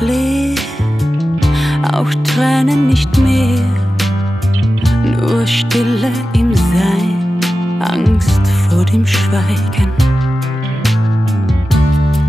leer, auch Tränen nicht mehr, nur Stille im Sein, Angst vor dem Schweigen.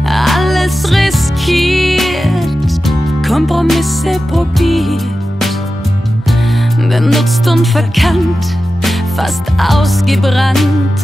Alles riskiert, Kompromisse probiert, benutzt und verkannt, fast ausgebrannt.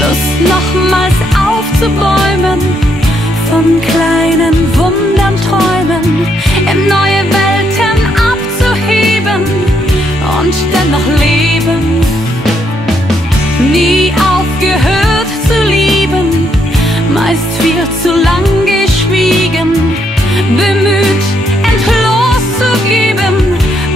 Lust nochmals aufzubäumen,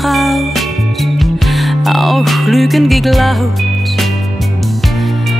vertraut auch Lügen geglaubt,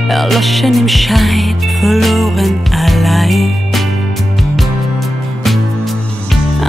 erloschen im Schein, verloren allein.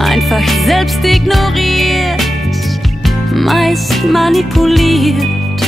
Einfach selbst ignoriert, meist manipuliert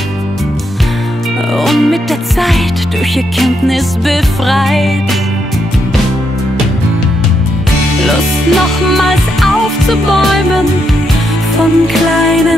und mit der Zeit durch Erkenntnis befreit. Lust nochmals aufzubäumen von kleinen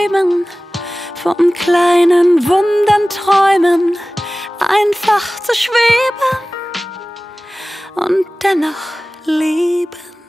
aufzubäumen, von kleinen Wundern träumen, einfach zu schweben und dennoch leben.